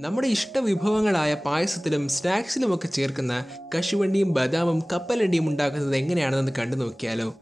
നമ്മുടെ ഇഷ്ട വിഭവങ്ങളായ പായസത്തിലും സ്നാക്സിലുമൊക്കെ ചേർക്കുന്ന കശുവണ്ടിയും ബദാമും കപ്പലണ്ടിയും ഉണ്ടാക്കുന്നത് എങ്ങനെയാണെന്ന് കണ്ടു നോക്കിയാലോ.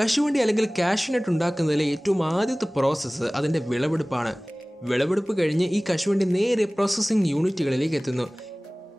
കശുവണ്ടി അല്ലെങ്കിൽ കാഷ്യൂനട്ട് ഉണ്ടാക്കുന്നതിലെ ഏറ്റവും ആദ്യത്തെ പ്രോസസ്സ് അതിന്റെ വിളവെടുപ്പാണ്. വിളവെടുപ്പ് കഴിഞ്ഞ് ഈ കശുവണ്ടി നേരെ പ്രോസസ്സിംഗ് യൂണിറ്റുകളിലേക്ക് എത്തുന്നു.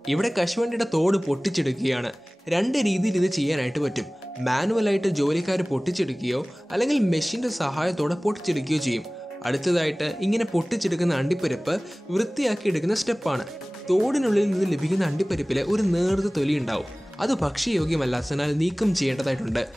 ഇവിടെ കശുവണ്ടിയുടെ തോട് പൊട്ടിച്ചെടുക്കുകയാണ്. രണ്ട് രീതിയിൽ ഇത് ചെയ്യാനായിട്ട് പറ്റും. മാനുവലായിട്ട് ജോലിക്കാർ പൊട്ടിച്ചെടുക്കുകയോ അല്ലെങ്കിൽ മെഷീന്റെ സഹായത്തോടെ പൊട്ടിച്ചെടുക്കുകയോ ചെയ്യും. അടുത്തതായിട്ട് ഇങ്ങനെ പൊട്ടിച്ചെടുക്കുന്ന അണ്ടിപ്പരിപ്പ് വൃത്തിയാക്കി എടുക്കുന്ന സ്റ്റെപ്പാണ്. തോടിനുള്ളിൽ നിന്ന് ലഭിക്കുന്ന അണ്ടിപ്പരിപ്പിലെ ഒരു നേർത്ത തൊലി ഉണ്ടാവും. അത് ഭക്ഷ്യയോഗ്യമല്ലാത്തതിനാൽ നീക്കം ചെയ്യേണ്ടതായിട്ടുണ്ട്.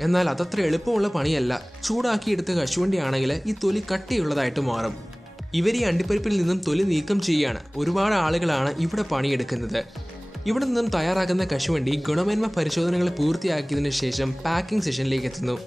എന്നാൽ അതത്ര എളുപ്പമുള്ള പണിയല്ല. ചൂടാക്കിയെടുത്ത കശുവണ്ടി ആണെങ്കിൽ ഈ തൊലി കട്ടിയുള്ളതായിട്ട് മാറും. ഇവർ ഈ അണ്ടിപ്പരിപ്പിൽ നിന്നും തൊലി നീക്കം ചെയ്യുകയാണ്. ഒരുപാട് ആളുകളാണ് ഇവിടെ പണിയെടുക്കുന്നത്. ഇവിടെ നിന്നും തയ്യാറാക്കുന്ന കശുവണ്ടി ഗുണമേന്മ പരിശോധനകൾ പൂർത്തിയാക്കിയതിനു ശേഷം പാക്കിംഗ് സെഷനിലേക്ക് എത്തുന്നു.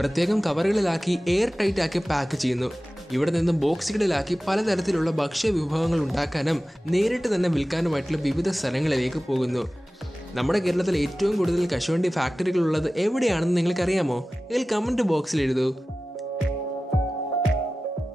പ്രത്യേകം കവറുകളിലാക്കി എയർ ടൈറ്റ് ആക്കി പാക്ക് ചെയ്യുന്നു. ഇവിടെ നിന്നും ബോക്സുകളിലാക്കി പലതരത്തിലുള്ള ഭക്ഷ്യ വിഭവങ്ങൾ ഉണ്ടാക്കാനും നേരിട്ട് തന്നെ വിൽക്കാനുമായിട്ടുള്ള വിവിധ സ്ഥലങ്ങളിലേക്ക് പോകുന്നു. നമ്മുടെ കേരളത്തിൽ ഏറ്റവും കൂടുതൽ കശുവണ്ടി ഫാക്ടറികൾ ഉള്ളത് എവിടെയാണെന്ന് നിങ്ങൾക്കറിയാമോ? ഇതിൽ കമന്റ് ബോക്സിൽ എഴുതൂ.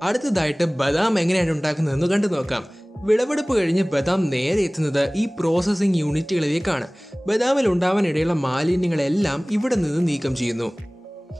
അടുത്തതായിട്ട് ബദാം എങ്ങനെയാണ് ഉണ്ടാക്കുന്നതെന്ന് കണ്ടു നോക്കാം. വിളവെടുപ്പ് കഴിഞ്ഞ് ബദാം നേരെ എത്തുന്നത് ഈ പ്രോസസ്സിംഗ് യൂണിറ്റുകളിലേക്കാണ് ബദാമിൽ ഉണ്ടാവാനിടയുള്ള മാലിന്യങ്ങളെല്ലാം ഇവിടെ നിന്ന് നീക്കം ചെയ്യുന്നു.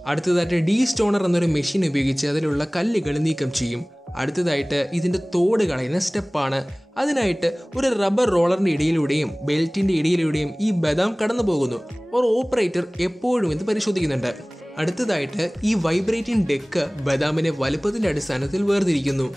അടുത്തതായിട്ട് ഡീ സ്റ്റോണർ എന്നൊരു മെഷീൻ ഉപയോഗിച്ച് അതിലുള്ള കല്ലുകൾ നീക്കം ചെയ്യും. അടുത്തതായിട്ട് ഇതിന്റെ തോട് കളയുന്ന സ്റ്റെപ്പാണ്. അതിനായിട്ട് ഒരു റബ്ബർ റോളറിന്റെ ഇടയിലൂടെയും ബെൽറ്റിന്റെ ഇടയിലൂടെയും ഈ ബദാം കടന്നു പോകുന്നു ഒരു ഓപ്പറേറ്റർ എപ്പോഴും ഇത് പരിശോധിക്കുന്നുണ്ട്. അടുത്തതായിട്ട് ഈ വൈബ്രേറ്റിംഗ് ഡെക്ക് ബദാമിനെ വലുപ്പത്തിന്റെ അടിസ്ഥാനത്തിൽ വേർതിരിക്കുന്നു.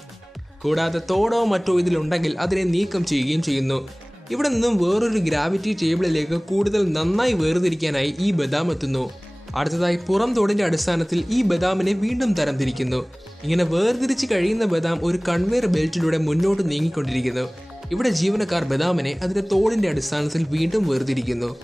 കൂടാതെ തോടോ മറ്റോ ഇതിലുണ്ടെങ്കിൽ അതിനെ നീക്കം ചെയ്യുകയും ചെയ്യുന്നു. ഇവിടെ നിന്നും വേറൊരു ഗ്രാവിറ്റി ടേബിളിലേക്ക് കൂടുതൽ നന്നായി വേർതിരിക്കാനായി ഈ ബദാം എത്തുന്നു. അടുത്തതായി പുറം തോടിന്റെ അടിസ്ഥാനത്തിൽ ഈ ബദാമിനെ വീണ്ടും തരംതിരിക്കുന്നു. ഇങ്ങനെ വേർതിരിച്ച് കഴിയുന്ന ബദാം ഒരു കൺവെയർ ബെൽറ്റിലൂടെ മുന്നോട്ട് നീങ്ങിക്കൊണ്ടിരിക്കുന്നു. ഇവിടെ ജീവനക്കാർ ബദാമിനെ അതിന്റെ തോടിന്റെ അടിസ്ഥാനത്തിൽ വീണ്ടും വേർതിരിക്കുന്നു.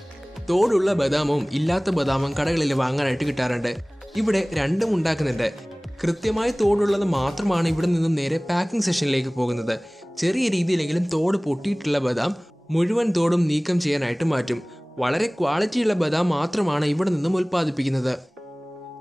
തോടുള്ള ബദാമും ഇല്ലാത്ത ബദാമും കടകളിൽ വാങ്ങാനായിട്ട് കിട്ടാറുണ്ട്. ഇവിടെ രണ്ടും ഉണ്ടാക്കുന്നുണ്ട്. കൃത്യമായി തോടുള്ളത് മാത്രമാണ് ഇവിടെ നിന്നും നേരെ പാക്കിംഗ് സെഷനിലേക്ക് പോകുന്നത്. ചെറിയ രീതിയിലെങ്കിലും തോട് പൊട്ടിയിട്ടുള്ള ബദാം മുഴുവൻ തോടും നീക്കം ചെയ്യാനായിട്ട് മാറ്റും. വളരെ ക്വാളിറ്റിയുള്ള ബദാം മാത്രമാണ് ഇവിടെ നിന്നും ഉൽപ്പാദിപ്പിക്കുന്നത്.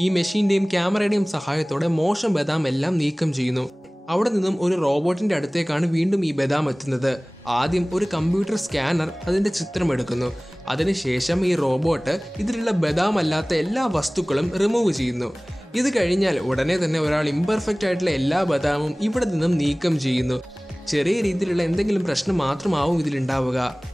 ഈ മെഷീന്റെയും ക്യാമറയുടെയും സഹായത്തോടെ മോശം ബദാം എല്ലാം നീക്കം ചെയ്യുന്നു. അവിടെ നിന്നും ഒരു റോബോട്ടിന്റെ അടുത്തേക്കാണ് വീണ്ടും ഈ ബദാം എത്തുന്നത്. ആദ്യം ഒരു കമ്പ്യൂട്ടർ സ്കാനർ അതിന്റെ ചിത്രം എടുക്കുന്നു. അതിനുശേഷം ഈ റോബോട്ട് ഇതിലുള്ള ബദാം അല്ലാത്ത എല്ലാ വസ്തുക്കളും റിമൂവ് ചെയ്യുന്നു. ഇത് കഴിഞ്ഞാൽ ഉടനെ തന്നെ ഒരാൾ ഇംപെർഫെക്റ്റ് ആയിട്ടുള്ള എല്ലാ ബദാമും ഇവിടെ നിന്നും നീക്കം ചെയ്യുന്നു. ചെറിയ രീതിയിലുള്ള എന്തെങ്കിലും പ്രശ്നം മാത്രമാവും ഇതിലുണ്ടാവുക.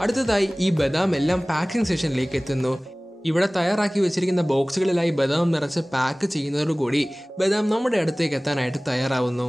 അടുത്തതായി ഈ ബദാം എല്ലാം പാക്കിംഗ് സെഷനിലേക്ക് എത്തുന്നു. ഇവിടെ തയ്യാറാക്കി വെച്ചിരിക്കുന്ന ബോക്സുകളിലായി ബദാം നിറച്ച് പാക്ക് ചെയ്യുന്നതോടുകൂടി ബദാം നമ്മുടെ അടുത്തേക്ക് എത്താനായിട്ട് തയ്യാറാവുന്നു.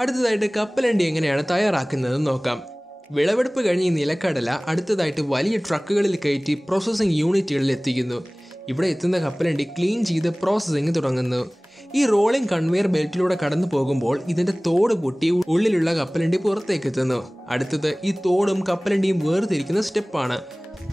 അടുത്തതായിട്ട് കപ്പലണ്ടി എങ്ങനെയാണ് തയ്യാറാക്കുന്നത് നോക്കാം. വിളവെടുപ്പ് കഴിഞ്ഞ് ഈ നിലക്കടല അടുത്തതായിട്ട് വലിയ ട്രക്കുകളിൽ കയറ്റി പ്രോസസ്സിംഗ് യൂണിറ്റുകളിൽ എത്തിക്കുന്നു. ഇവിടെ എത്തുന്ന കപ്പലണ്ടി ക്ലീൻ ചെയ്ത് പ്രോസസ്സിംഗ് തുടങ്ങുന്നു. ഈ റോളിംഗ് കൺവെയർ ബെൽറ്റിലൂടെ കടന്നു പോകുമ്പോൾ ഇതിന്റെ തോട് പൊട്ടി ഉള്ളിലുള്ള കപ്പലണ്ടി പുറത്തേക്ക് എത്തുന്നു. അടുത്തത് ഈ തോടും കപ്പലണ്ടിയും വേർതിരിക്കുന്ന സ്റ്റെപ്പാണ്.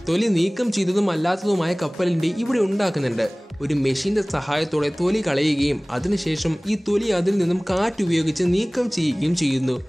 തൊലി നീക്കം ചെയ്തതും അല്ലാത്തതുമായ കപ്പലണ്ടി ഇവിടെ ഉണ്ടാക്കുന്നുണ്ട്. ഒരു മെഷീന്റെ സഹായത്തോടെ തൊലി കളയുകയും അതിനുശേഷം ഈ തൊലി അതിൽ നിന്നും കാറ്റ് ഉപയോഗിച്ച് നീക്കം ചെയ്യുകയും ചെയ്യുന്നു.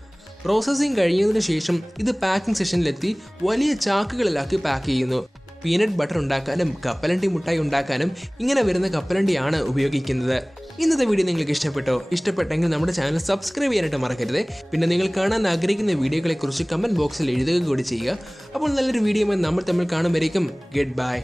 പ്രോസസ്സിംഗ് കഴിഞ്ഞതിന് ശേഷം ഇത് പാക്കിംഗ് സെഷനിലെത്തി വലിയ ചാക്കുകളിലാക്കി പാക്ക് ചെയ്യുന്നു. പീനട്ട് ബട്ടർ ഉണ്ടാക്കാനും കപ്പലണ്ടി മുട്ടായി ഉണ്ടാക്കാനും ഇങ്ങനെ വരുന്ന കപ്പലണ്ടിയാണ് ഉപയോഗിക്കുന്നത്. ഇന്നത്തെ വീഡിയോ നിങ്ങൾക്ക് ഇഷ്ടപ്പെട്ടോ? ഇഷ്ടപ്പെട്ടെങ്കിൽ നമ്മുടെ ചാനൽ സബ്സ്ക്രൈബ് ചെയ്യാനായിട്ട് മറക്കരുത്. പിന്നെ നിങ്ങൾ കാണാൻ ആഗ്രഹിക്കുന്ന വീഡിയോകളെക്കുറിച്ച് കമന്റ് ബോക്സിൽ എഴുതുക കൂടി ചെയ്യുക. അപ്പോൾ നല്ലൊരു വീഡിയോ നമ്മൾ തമ്മിൽ കാണുമ്പോഴേക്കും ഗുഡ് ബൈ